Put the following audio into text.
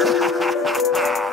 Ha ha ha ha!